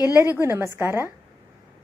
ಎಲ್ಲರಿಗೂ ನಮಸ್ಕಾರ.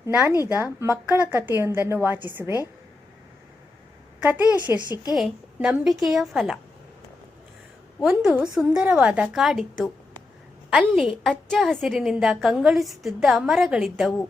ನಾನೀಗ ಮಕ್ಕಳ ಕಥೆಯೊಂದನ್ನು ವಾಚಿಸುವೆ. ಕಥೆಯ ಶೀರ್ಷಿಕೆ ನಂಬಿಕೆಯ ಫಲ. ಒಂದು ಸುಂದರವಾದ ಕಾಡಿತ್ತು. ಅಲ್ಲಿ ಹಚ್ಚ ಹಸಿರಿನಿಂದ ಕಂಗೊಳಿಸುತ್ತಿದ್ದ ಮರಗಳಿದ್ದವು.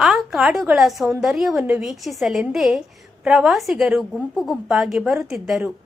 ಆ ಕಾಡುಗಳ ಸೌಂದರ್ಯವನ್ನು ವೀಕ್ಷಿಸಲೆಂದೇ ಪ್ರವಾಸಿಗರು ಗುಂಪು ಗುಂಪಾಗಿ ಬರುತ್ತಿದ್ದರು.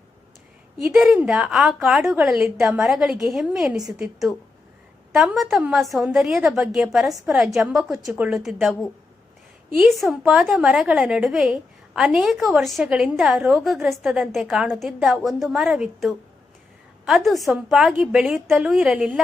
ಇದರಿಂದ ಆ ಕಾಡುಗಳಲ್ಲಿದ್ದ ಮರಗಳಿಗೆ ಹೆಮ್ಮೆ ಎನಿಸುತ್ತಿತ್ತು. ತಮ್ಮ ತಮ್ಮ ಸೌಂದರ್ಯದ ಬಗ್ಗೆ ಪರಸ್ಪರ ಜಂಬ ಕೊಚ್ಚಿಕೊಳ್ಳುತ್ತಿದ್ದವು ಈ ಸೊಂಪಾದ ಮರಗಳ ನಡುವೆ ಅನೇಕ ವರ್ಷಗಳಿಂದ ರೋಗಗ್ರಸ್ತದಂತೆ ಕಾಣುತ್ತಿದ್ದ ಒಂದು ಮರವಿತ್ತು. ಅದು ಸೊಂಪಾಗಿ ಬೆಳೆಯುತ್ತಲೂ ಇರಲಿಲ್ಲ,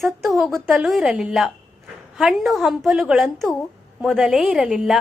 ಸತ್ತು ಹೋಗುತ್ತಲೂ ಇರಲಿಲ್ಲ. ಹಣ್ಣು ಹಂಪಲುಗಳಂತೂ ಮೊದಲೇ ಇರಲಿಲ್ಲ.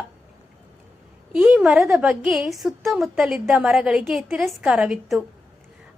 ಈ ಮರದ ಬಗ್ಗೆ ಸುತ್ತಮುತ್ತಲಿದ್ದ ಮರಗಳಿಗೆ ತಿರಸ್ಕಾರವಿತ್ತು.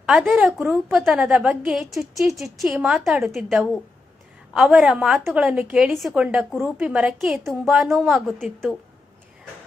ಅದರ ಕುರೂಪತನದ ಬಗ್ಗೆ ಚುಚ್ಚಿ ಚುಚ್ಚಿ ಮಾತಾಡುತ್ತಿದ್ದವು. ಅವರ ಮಾತುಗಳನ್ನು ಕೇಳಿಸಿಕೊಂಡ ಕುರೂಪಿ ಮರಕ್ಕೆ ತುಂಬಾ ನೋವಾಗುತ್ತಿತ್ತು.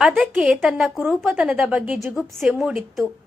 ಅದಕ್ಕೆ ತನ್ನ ಕುರೂಪತನದ ಬಗ್ಗೆ ಜುಗುಪ್ಸೆ ಮೂಡಿತ್ತು.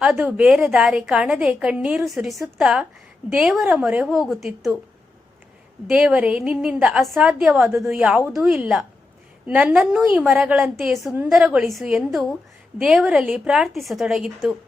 ಅದು ಬೇರೆ ದಾರಿ ಕಾಣದೆ ಕಣ್ಣೀರು ಸುರಿಸುತ್ತಾ ದೇವರ ಮೊರೆ ಹೋಗುತ್ತಿತ್ತು. ದೇವರೇ, ನಿನ್ನಿಂದ ಅಸಾಧ್ಯವಾದುದು ಯಾವುದೂ ಇಲ್ಲ. ನನ್ನನ್ನೂ ಈ ಮರಗಳಂತೆಯೇ ಸುಂದರಗೊಳಿಸು ಎಂದು ದೇವರಲ್ಲಿ ಪ್ರಾರ್ಥಿಸತೊಡಗಿತ್ತು.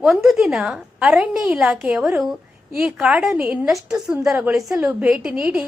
ಒಂದು ದಿನ ಅರಣ್ಯ ಇಲಾಖೆಯವರು ಈ ಕಾಡನ್ನು ಇನ್ನಷ್ಟು ಸುಂದರಗೊಳಿಸಲು ಭೇಟಿ ನೀಡಿ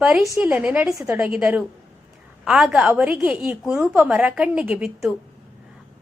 ಪರಿಶೀಲನೆ ನಡೆಸತೊಡಗಿದರು. ಆಗ ಅವರಿಗೆ ಈ ಕುರೂಪ ಮರ ಕಣ್ಣಿಗೆ ಬಿತ್ತು.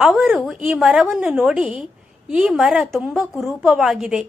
ಅವರು ಈ ಮರವನ್ನು ನೋಡಿ, ಈ ಮರ ತುಂಬ ಕುರೂಪವಾಗಿದೆ,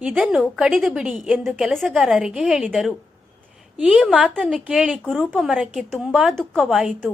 ಇದನ್ನು ಕಡಿದು ಬಿಡಿ ಎಂದು ಕೆಲಸಗಾರರಿಗೆ ಹೇಳಿದರು. ಈ ಮಾತನ್ನು ಕೇಳಿ ಕುರೂಪ ಮರಕ್ಕೆ ತುಂಬಾ ದುಃಖವಾಯಿತು.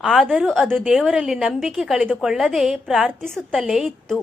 ಆದರೂ ಅದು ದೇವರಲ್ಲಿ ನಂಬಿಕೆ ಕಳೆದುಕೊಳ್ಳದೆ ಪ್ರಾರ್ಥಿಸುತ್ತಲೇ ಇತ್ತು.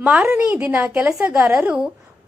ಮಾರನೇ ದಿನ ಕೆಲಸಗಾರರು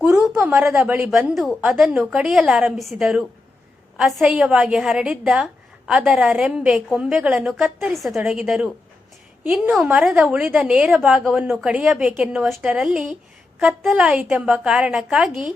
ಕುರೂಪ ಮರದ ಬಳಿ ಬಂದು ಅದನ್ನು ಕಡಿಯಲಾರಂಭಿಸಿದರು. ಅಸಹ್ಯವಾಗಿ ಹರಡಿದ್ದ ಅದರ ರೆಂಬೆ ಕೊಂಬೆಗಳನ್ನು ಕತ್ತರಿಸತೊಡಗಿದರು. ಇನ್ನು ಮರದ ಉಳಿದ ನೇರ ಭಾಗವನ್ನು ಕಡಿಯಬೇಕೆನ್ನುವಷ್ಟರಲ್ಲಿ ಕತ್ತಲಾಯಿತೆಂಬ ಕಾರಣಕ್ಕಾಗಿ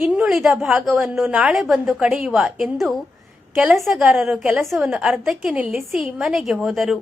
ಇನ್ನುಳಿದ ಭಾಗವನ್ನು ನಾಳೆ ಬಂದು ಕಡಿಯುವ ಎಂದು ಕೆಲಸಗಾರರು ಕೆಲಸವನ್ನು ಅರ್ಧಕ್ಕೆ ನಿಲ್ಲಿಸಿ ಮನೆಗೆ ಹೋದರು.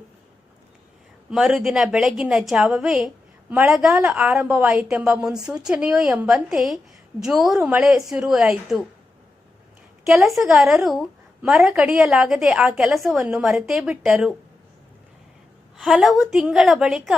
ಮರುದಿನ ಬೆಳಗಿನ ಜಾವವೇ ಮಳೆಗಾಲ ಆರಂಭವಾಯಿತೆಂಬ ಮುನ್ಸೂಚನೆಯೋ ಎಂಬಂತೆ ಜೋರು ಮಳೆ ಶುರುವಾಯಿತು. ಕೆಲಸಗಾರರು ಮರ ಕಡಿಯಲಾಗದೆ ಆ ಕೆಲಸವನ್ನು ಮರೆತೇ ಬಿಟ್ಟರು. ಹಲವು ತಿಂಗಳ ಬಳಿಕ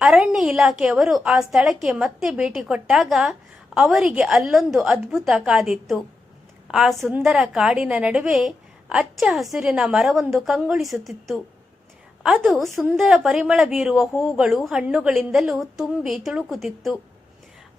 ಅರಣ್ಯ ಇಲಾಖೆಯವರು ಆ ಸ್ಥಳಕ್ಕೆ ಮತ್ತೆ ಭೇಟಿ ಕೊಟ್ಟಾಗ ಅವರಿಗೆ ಅಲ್ಲೊಂದು ಅದ್ಭುತ ಕಾದಿತ್ತು. ಆ ಸುಂದರ ಕಾಡಿನ ನಡುವೆ ಅಚ್ಚ ಹಸಿರಿನ ಮರವೊಂದು ಕಂಗೊಳಿಸುತ್ತಿತ್ತು. ಅದು ಸುಂದರ ಪರಿಮಳ ಬೀರುವ ಹೂಗಳು ಹಣ್ಣುಗಳಿಂದಲೂ ತುಂಬಿ ತುಳುಕುತ್ತಿತ್ತು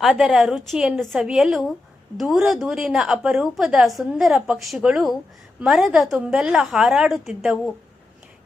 ಅದರ ರುಚಿಯನ್ನು ಸವಿಯಲು ದೂರ ದೂರಿನ ಅಪರೂಪದ ಸುಂದರ ಪಕ್ಷಿಗಳು ಮರದ ತುಂಬೆಲ್ಲ ಹಾರಾಡುತ್ತಿದ್ದವು.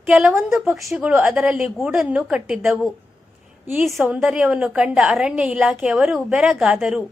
ಕೆಲವೊಂದು ಪಕ್ಷಿಗಳು ಅದರಲ್ಲಿ ಗೂಡನ್ನು ಕಟ್ಟಿದ್ದವು. ಈ ಸೌಂದರ್ಯವನ್ನು ಕಂಡ ಅರಣ್ಯ ಇಲಾಖೆಯವರು ಬೆರಗಾದರು.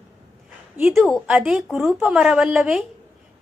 ಇದು ಅದೇ ಕುರೂಪ ಮರವಲ್ಲವೇ?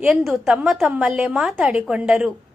ಎಂದು ತಮ್ಮ ತಮ್ಮಲ್ಲೇ ಮಾತಾಡಿಕೊಂಡರು.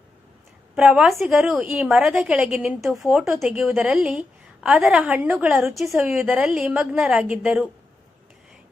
ಪ್ರವಾಸಿಗರು ಈ ಮರದ ಕೆಳಗೆ ನಿಂತು ಫೋಟೋ ತೆಗೆಯುವುದರಲ್ಲಿ, ಅದರ ಹಣ್ಣುಗಳ ರುಚಿ ಸವಿಯುವುದರಲ್ಲಿ ಮಗ್ನರಾಗಿದ್ದರು.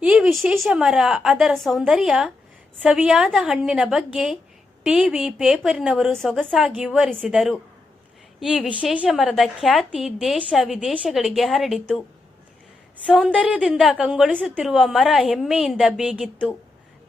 ಈ ವಿಶೇಷ ಮರ ಅದರ ಸೌಂದರ್ಯ ಸವಿಯಾದ ಹಣ್ಣಿನ ಬಗ್ಗೆ ಟಿವಿ ಪೇಪರಿನವರು ಸೊಗಸಾಗಿ ವಿವರಿಸಿದರು. ಈ ವಿಶೇಷ ಮರದ ಖ್ಯಾತಿ ದೇಶ ವಿದೇಶಗಳಿಗೆ ಹರಡಿತು. ಸೌಂದರ್ಯದಿಂದ ಕಂಗೊಳಿಸುತ್ತಿರುವ ಮರ ಹೆಮ್ಮೆಯಿಂದ ಬೀಗಿತ್ತು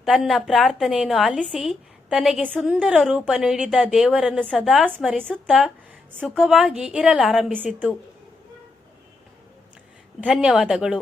ತನ್ನ ಪ್ರಾರ್ಥನೆಯನ್ನು ಆಲಿಸಿ ತನಗೆ ಸುಂದರ ರೂಪ ನೀಡಿದ ದೇವರನ್ನು ಸದಾ ಸ್ಮರಿಸುತ್ತಾ ಸುಖವಾಗಿ ಇರಲಾರಂಭಿಸಿತು ಧನ್ಯವಾದಗಳು.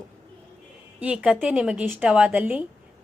ಈ ಕತೆ ನಿಮಗೆ ಇಷ್ಟವಾದಲ್ಲಿ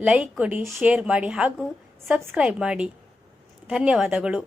ಲೈಕ್ ಕೊಡಿ, ಶೇರ್ ಮಾಡಿ ಹಾಗೂ ಸಬ್ಸ್ಕ್ರೈಬ್ ಮಾಡಿ. ಧನ್ಯವಾದಗಳು.